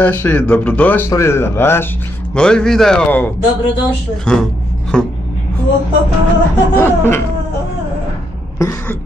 Naši, dobrodošli na naš novi video. Dobrodošli.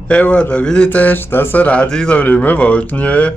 Evo da vidite šta se radi za vrijeme vožnje.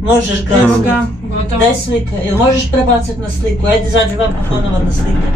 Možeš ga. Evo ga, gotovo. Daj slike. Jel možeš prebaciti na sliku? Ajde, zađi vam ponovo na slike.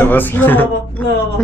Evo ovo, gle ovo.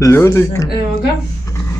Ljudi, Evo ga.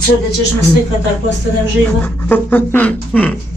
Čekaj, ćeš me slikat ako ostanem živa.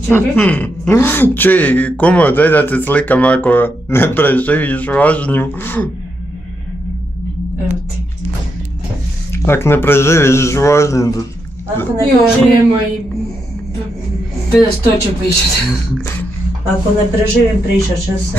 Čekaj. čuj, kumo, daj da te slikam ako ne preživiš vožnju. Evo ti. Ako ne preživiš vožnju, da- Ako ne preživim, nemoj. Bez to ću pričat. ako ne preživim, pričat će se.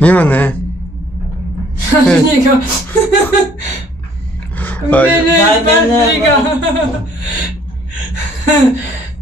Ivane, Njega. Mene baš briga.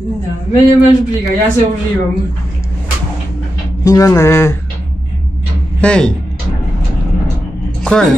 Da, mene je baš briga, ja se uživam. Ivane, hej. Ko je?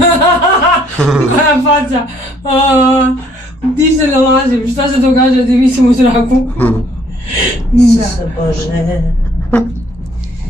Moja faca. A, Di se nalazim, šta se događa, di visim u zraku. Da. Isuse Bože.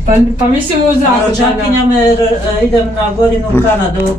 Pa, pa mislim u zraku. rođakinja me, r- idem na godinu u Kanadu.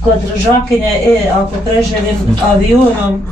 Kod rođakinje, e, ako preživim avionom,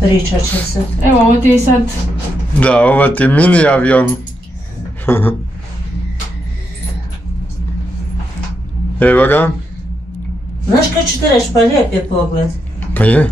pričat će se. Evo, ovo ti je sad Da, ovo ti je mini avion. Evo ga. Znaš kad ću ti reći, pa lijep je pogled. Pa je.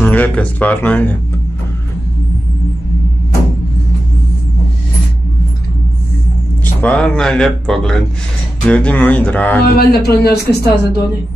Lijep je, stvarno je je lijep pogled. Ljudi moji Ovo je dragi. valjda planinarska staza dolje.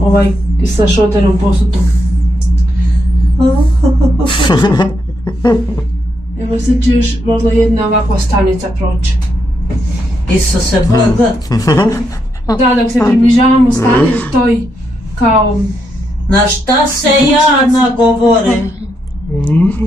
Ovaj sa šoterom posutom. Evo sad će još vrlo jedna ovakva stanica proći. Isuse Boga. Da, dok se približavamo stanici stoji kao... Na šta se ja nagovorim?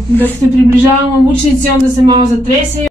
Dok se približavamo vučnici, onda se malo zatrese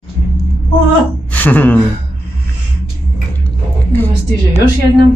evo stiže još jedna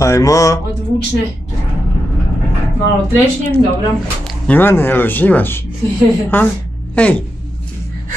Ajmo. od vučne. Malo trešnje, dobro. Ivane, jel uživaš? Ha? Hej.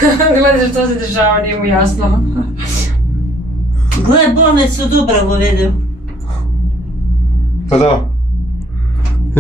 Gledaj što se dešava, nije mu jasno. Gle, bolnicu u Dubravu vidim. Pa da.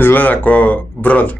Izgleda ko brod.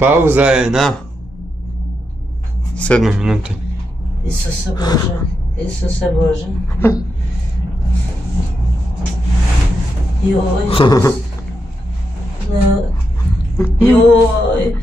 Pauza je na 7 minuti. Isuse Bože, Isuse Bože. Joj. Ne. Joj.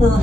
Ah,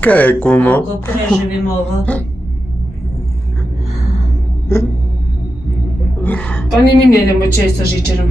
Kaj je kumo? Ako preživim ovo. Pa ni mi ne idemo često žičarom.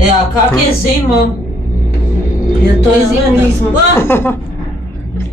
E, a kak je zimom? Je to E, zimu nismo.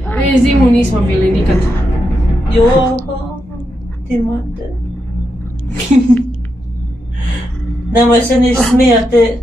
Ah, E, zimu nismo bili nikad. Jo, ti mate. Nemoj se ni smijati.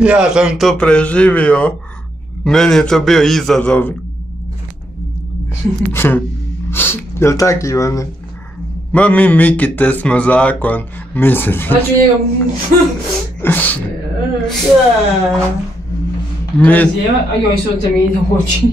Ja sam to preživio. Meni je to bio izazov. Jel tak Ivane? Ma mi Mikite smo zakon. Mi se... Znači njega... Mi... Zjeva, a joj, sunce mi ide u oči.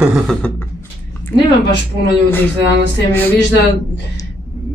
Nema baš puno ljudi izgleda na Sljemenu, vidiš da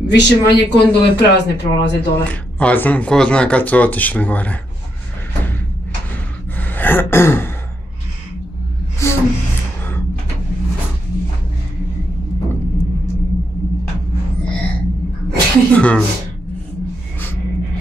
više manje kondole prazne prolaze dole. A znam, ko zna kad su otišli gore.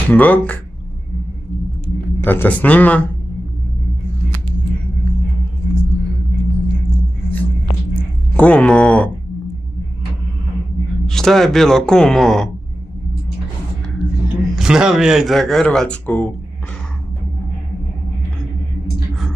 Bok. Tata snima. Kumo. Šta je bilo kumo? Navijaj za Hrvatsku.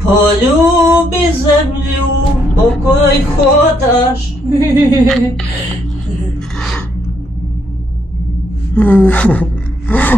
Poljubi zemlju po kojoj hodaš.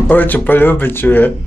Hoću, poljubit ću je.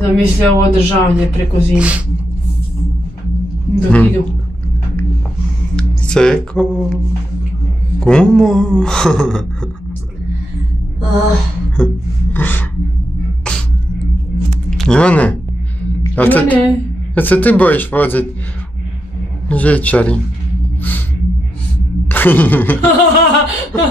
Zamislio ovo održavanje preko zime. Dok Hmm. idu. Seko. Kumo. Ah, Ivane. A se, Ivane, a se ti bojiš vozit žičari?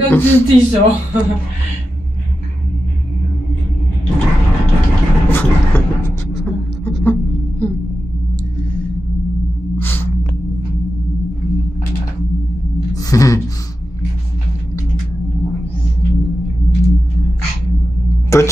Kako si tišao? To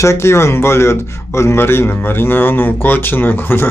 čak Ivan bolje od, od Marine. Marina je ono ukočena ko na...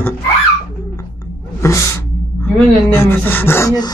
Ivane, nemoj se pretinjati.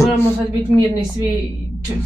Moramo sad biti mirni svi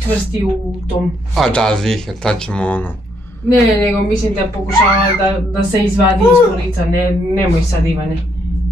čvrsti u tom. A da, zihe, tad ćemo ono. Ne, ne, nego mislim da pokušava da, da se izvadi iz kolica, ne, nemoj sad Ivane.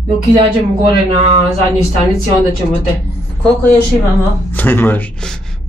Dok izađemo gore na zadnjoj stanici, onda ćemo te. koliko još imamo? Imaš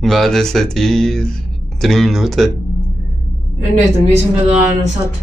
23 minute. Ne znam, nisam gledala na sat.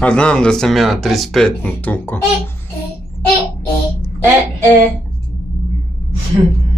A znam da sam ja 35 tuko. E, e.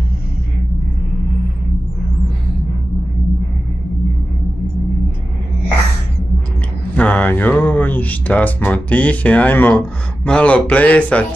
Ajoj, šta smo tihi, ajmo malo plesat.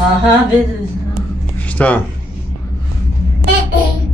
Aha, vidi. Šta? E, e.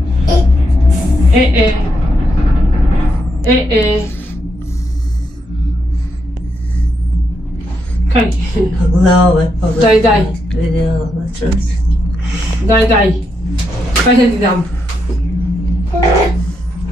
E, e. Kaj? Gle ove, pogledaj. Daj, daj. Vidi ovo, čuj. Daj, daj. Kaj da ti dam?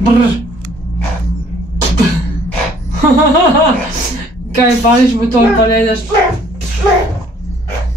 Brr. Kaj, pališ motor pa ne daš?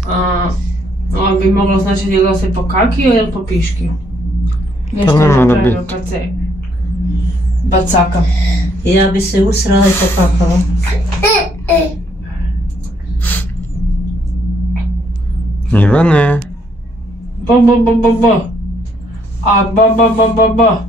A, ovo bi moglo značiti da se po kakiju ili po piškiju. Nešto Pa ne mora napravio kad se bacaka. Ja bi se usrala i popakala. Ivane, Bo, bo, bo, bo, bo. A ba, ba, ba, ba, ba.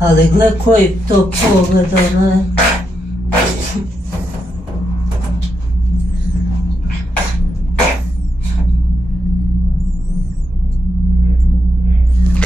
Ali gle koji to pogled, ono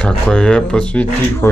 kako je lijepo, svi tiho.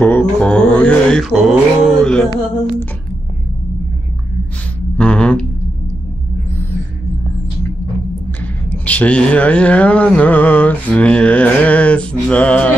Po kojoj hoda. Mhm. Čija je ono zvijezda?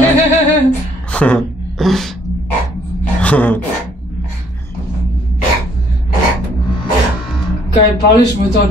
Kaj, pališ motor?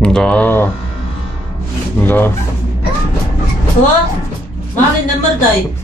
da. Da. O, mali ne mrdaj.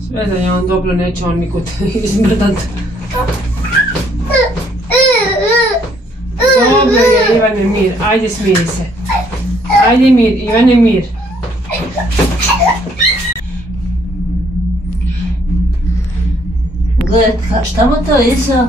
Sve da je on dobro, neće on nikud izmrdat. Dobro je, Ivane, mir. Ajde, smiri se. Ajde, mir, Ivane, mir. Gle, ka- šta mu to iza?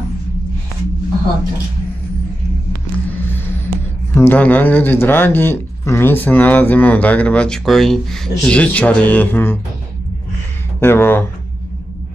Aha, to. Da, da, ljudi dragi, mi se nalazimo u Zagrebačkoj žičari. Evo,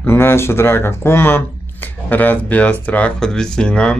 naša draga kuma razbija strah od visina.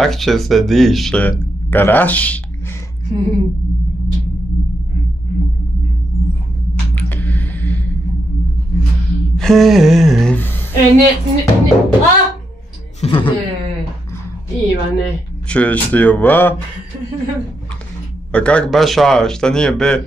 Lakše se diše. Karaš? E, ne, ne, ne. A! Ne. Ivane. Čuješ ti ovo, a? A kak baš A, šta nije B?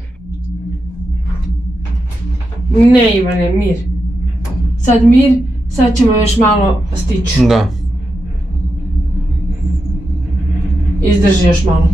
Ne, Ivane, mir. Sad mir, sad ćemo još malo stići. Da. Izdrži još malo.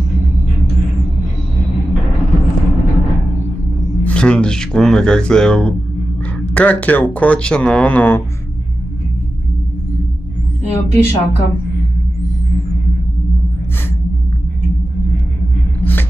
Vidiš kume kak se je u... Kak je ukočeno ono... Evo, pišaka.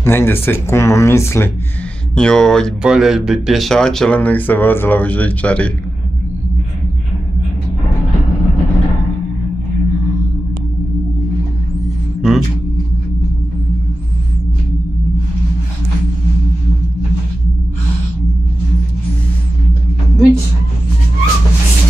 Negdje se kuma misli, joj, bolje bi pješačila nek se vozila u žičari.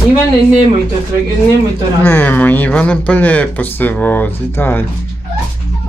Ivane, nemoj to, nemoj to raditi. Nemo Ivane, pa lijepo se vozi, daj.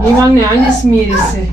Ivane, ajde smiri se.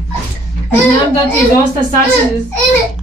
Znam da ti je dosta će...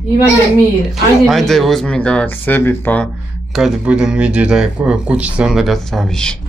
Ivane, mir. Ajde, Ajde mir. uzmi ga k sebi pa kad budem vidio da je ku- kućica onda ga staviš.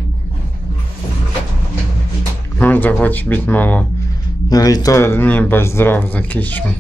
Možda hoće biti malo, jer i to nije baš zdravo za kičmu.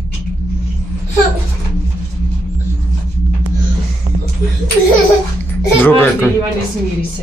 Друга е кой? Иване, смири се.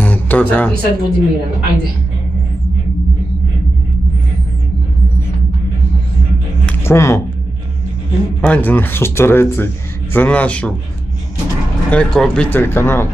Е, Тога... И сега Владимира. Айде. Кумо, айде на стареци за нашу еко-обитель канал.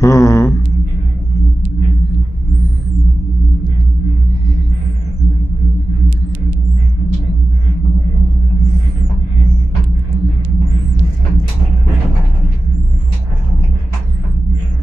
Hmm.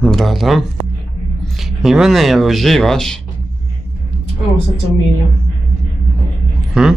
Da, da. Ivane, jel uživaš? Evo sad se umirio. Hm?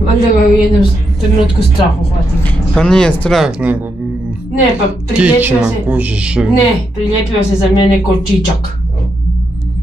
Valjda ga u jednom trenutku strah uhvatio. Pa nije strah, nego mm, Ne, pa prilijepio se... kužiš. Ne, prilijepio se za mene ko čičak.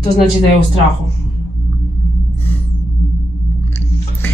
To znači da je u strahu.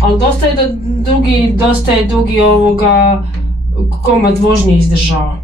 Ali dosta je da dugi, dosta je dugi ovoga komad vožnje izdržava.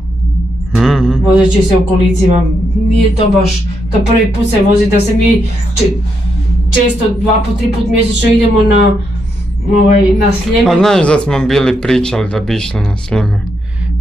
Mhm. Vozeći se u kolicima. Nije to baš, kad prvi put se vozi, da se mi če- često dva put, tri put mjesečno idemo na ovaj, na sljeme. A znaš da smo bili pričali da bi išli na Sljeme.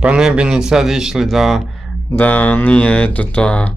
Pa ne bi ni sad išli da, da nije eto ta,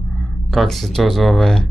kak se to zove,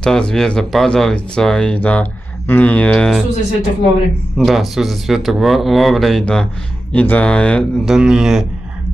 ta zvijezda padalica i da nije, Suze Svetog Lovre. da, suze Svetog Lovre i da, i da, je, da nije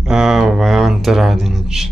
a, ovaj, Ante Radinić.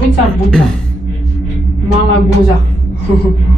Buca, buca. Mala guza.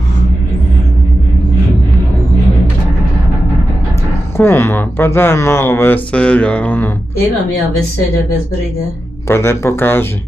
kuma, pa daj malo veselja, ono, Imam ja veselje bez brige. pa daj pokaži.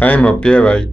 Ajmo, pjevaj.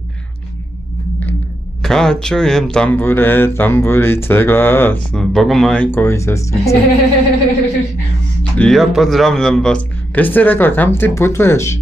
Kad čujem tambure, tamburice glas, Bogu majko i sestrice. I ja pozdravljam vas. Kaj ste rekla, kam ti putuješ?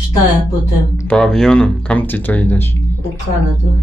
Šta ja putem? Pa avionom, kam ti to ideš? U Kanadu.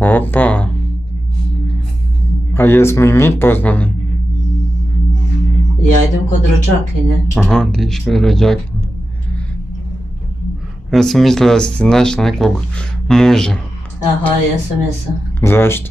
Opa. A jesmo i mi pozvani? Ja idem kod rođakinje. Aha, ti iš kod rođaka. Ja sam mislila da si našla nekog muža. Aha, jesam, jesam. Zašto?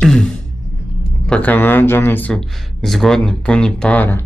Pa Kanađani su zgodni, puni para,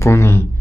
puni...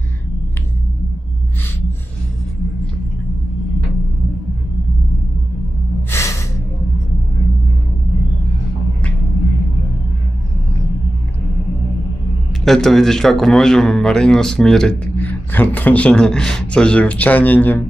Это видишь, как можемо Марину смірити. Картошені заживчанином,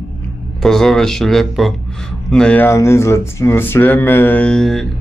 позовище лепо наявний злеме і...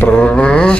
Бррррр.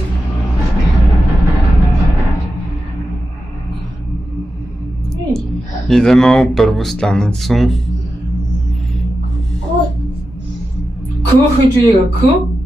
Йдемо у первостаницю. Ко? Ко хочу я, ко?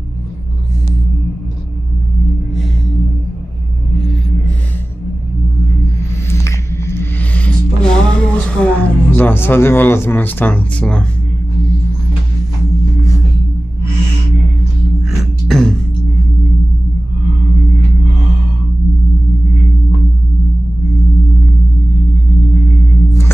Da, sad je volazimo u stanicu, da.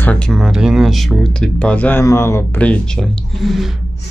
Kaki Marina šuti, pa daj malo pričaj.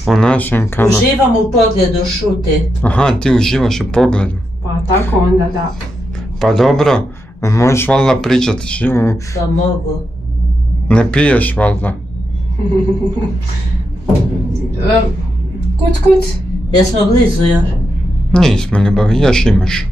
O našem kanalu. Uživam u pogledu šute. Aha, ti uživaš u pogledu. Pa tako onda da. Pa dobro, možeš valjda pričati. Da mogu ne piješ valjda. E, Kuc, kuc. Jesmo blizu još? Nismo ljubavi, još imaš.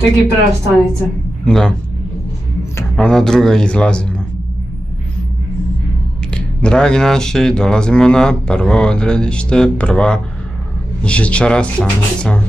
Tek je prva stanica. Da. A na druga izlazimo. Dragi naši, dolazimo na prvo odredište, prva žičara stanica.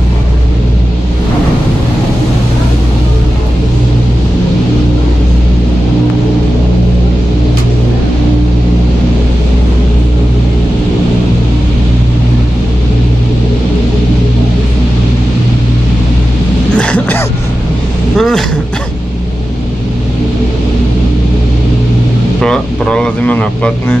prowadzimy na Platny,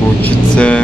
Kłócice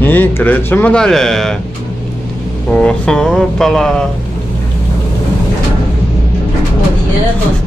i kręcimy dalej. Opala. O Jezus.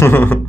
Ha ha ha.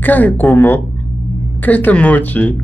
Kaj kumo? Kaj te muči?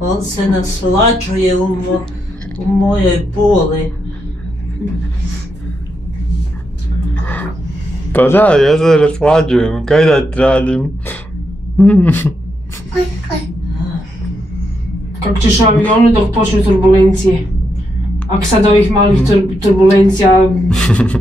On se naslađuje u, mo, u mojoj Pa da, ja se raslađujem, kaj da ti radim? Kako ćeš u avionu dok počnu turbulencije? Ako sad ovih malih tur- turbulencija,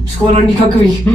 skoro nikakvih.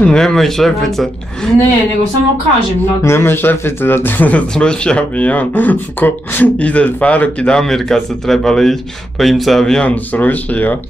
Nemoj šefice, Ne, nego samo kažem, na, nemoj šefice da ti sruši avion. Ko ide Faruk i Damir kad su trebali ići, pa im se avion srušio.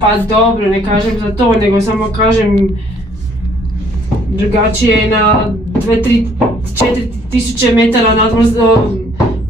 Pa dobro, ne kažem za to, nego samo kažem drugačije je na 2, 3, 4 tisuće metara nadmorsko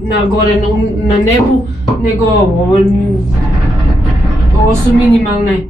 na gore na, nebu, nego ovo, ovo su minimalne.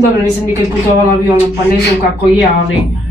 Dobro, nisam nikad putovala avionom, pa ne znam kako je, ali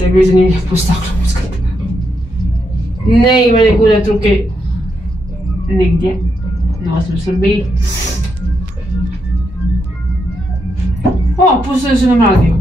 je zanimljivo postaklo muskati. Ne ima ne gudat ruke nigdje, osim u Srbiji. O, pustili su nam radio.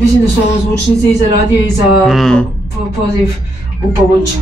Mislim da su ovo zvučnice i za radio i za Mm. po- poziv u pomoć.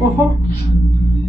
Охо.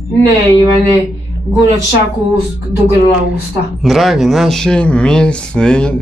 Не, Иване, горячако до гърла уста. Драги наши, ми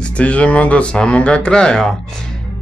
стижемо до самога краја.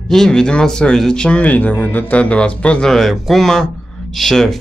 И видимо се у идећем видео. До тада вас поздравляю кума, шеф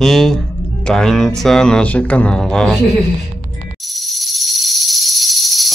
и тајница нашег канала.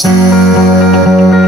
Thank you.